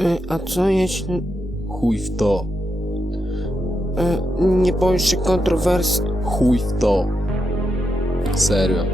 Y, a co jeśli... Chuj w to. Y, nie boisz się kontrowersji? Chuj w to. Serio.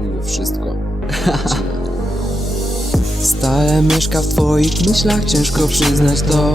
We wszystko. Stale mieszka w twoich myślach, ciężko przyznać to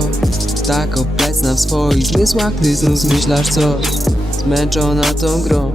Tak obecna w swoich zmysłach, gdy znów zmyślasz coś Zmęczona tą grą,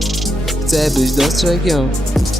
chcę byś dostrzegł ją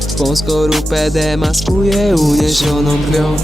Twą skorupę demaskuje uniesioną krwią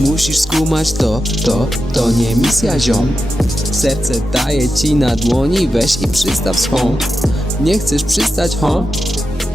Musisz skumać to, to, to nie misja ziom Serce daje ci na dłoni, weź i przystaw swą Nie chcesz przystać, ho?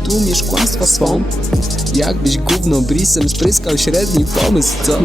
Tłumisz kłamstwa swą Jakbyś gówno brisem spryskał średni pomysł, co?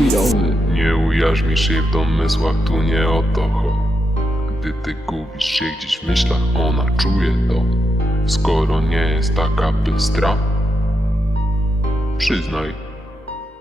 Nie ujarzmisz się w domysłach, tu nie o to cho. Gdy ty gubisz się gdzieś w myślach, ona czuje to. Skoro nie jest taka bystra, przyznaj,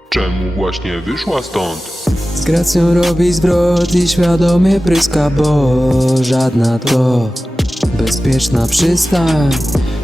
czemu właśnie wyszła stąd? Z robi zwrot i świadomie pryska, bo żadna to bezpieczna przystań.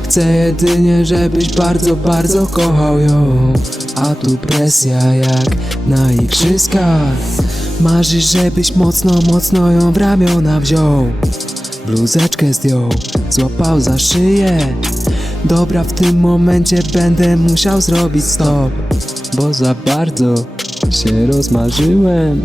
Chcę jedynie, żebyś bardzo, bardzo kochał ją. A tu presja jak na igrzyskach Marzysz, żebyś mocno, mocno ją w ramiona wziął. Bluzeczkę zdjął, złapał za szyję. Dobra, w tym momencie będę musiał zrobić stop Bo za bardzo się rozmarzyłem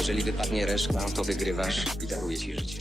Jeżeli wypadnie reszta, to wygrywasz i daruję ci życie.